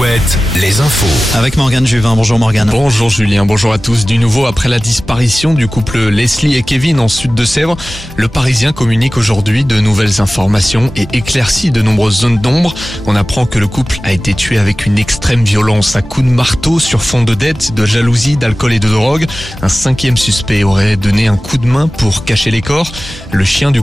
Alouette, les infos. Avec Morgane Juvin. Bonjour Morgane. Bonjour Julien, bonjour à tous. Du nouveau, après la disparition du couple Leslie et Kevin en sud de Sèvres, le Parisien communique aujourd'hui de nouvelles informations et éclaircit de nombreuses zones d'ombre. On apprend que le couple a été tué avec une extrême violence à coups de marteau sur fond de dette, de jalousie, d'alcool et de drogue. Un cinquième suspect aurait donné un coup de main pour cacher les corps. Le chien du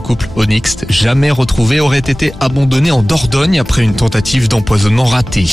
couple Onyx, jamais retrouvé, aurait été abandonné en Dordogne après une tentative d'empoisonnement ratée.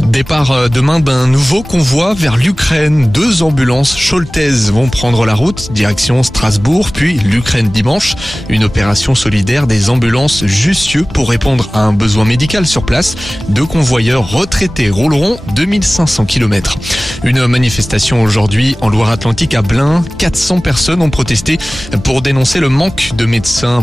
Départ euh, demain d'un nouveau convoi vers l'Ukraine. Deux ambulances Scholtez vont prendre la route, direction Strasbourg, puis l'Ukraine dimanche. Une opération solidaire des ambulances Jussieu pour répondre à un besoin médical sur place. Deux convoyeurs retraités rouleront 2500 km. Une manifestation aujourd'hui en Loire-Atlantique à Blain. 400 personnes ont protesté pour dénoncer le manque de médecins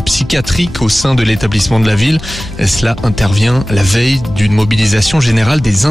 psychiatriques au sein de l'établissement de la ville. Cela intervient la veille d'une mobilisation générale des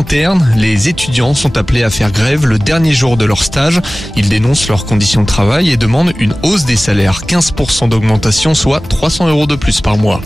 Les étudiants sont appelés à faire grève le dernier jour de leur stage. Ils dénoncent leurs conditions de travail et demandent une hausse des salaires. 15% d'augmentation, soit 300 euros de plus par mois.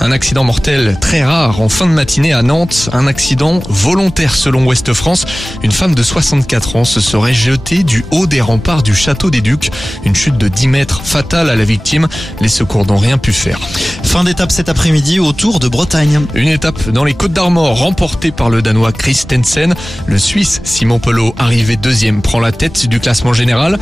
Un accident mortel très rare en fin de matinée à Nantes. Un accident volontaire selon Ouest France. Une femme de 64 ans se serait jetée du haut des remparts du château des Ducs. Une chute de 10 mètres fatale à la victime. Les secours n'ont rien pu faire. Fin d'étape cet après-midi au Tour de Bretagne. Une étape dans les Côtes d'Armor remportée par le Danois Christensen. Le Suisse Simon Pelot, arrivé deuxième, prend la tête du classement général.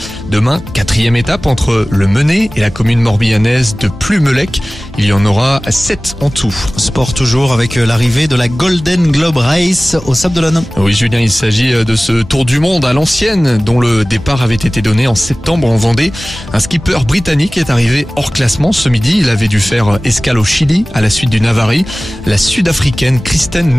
Demain, quatrième étape entre le Menet et la commune morbihanaise de Plumelec. Il y en aura sept en tout. Sport toujours avec euh, l'arrivée de la Golden Globe Race au Sable d'Olonne. Oui, Julien, il s'agit euh, de ce tour du monde à l'ancienne, dont le départ avait été donné en septembre en Vendée. Un skipper britannique est arrivé hors classement ce midi. Il avait dû faire escale au Chili à la suite d'une avarie. La sud-africaine Kristen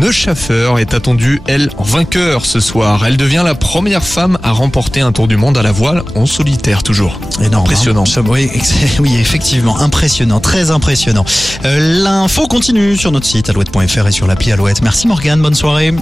Neuschaffer est attendue, elle, vainqueur ce soir. Elle devient la première femme à remporter un tour du monde à la voile en solitaire toujours. Énorme, impressionnant. Hein. Oui, effectivement, impressionnant, très impressionnant. Euh, l'info continue sur notre site alouette.fr et sur l'appli Alouette. Merci Morgane, bonne soirée.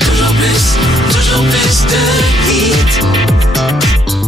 Toujours toujours plus de.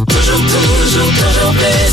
Toujours, toujours, toujours plus.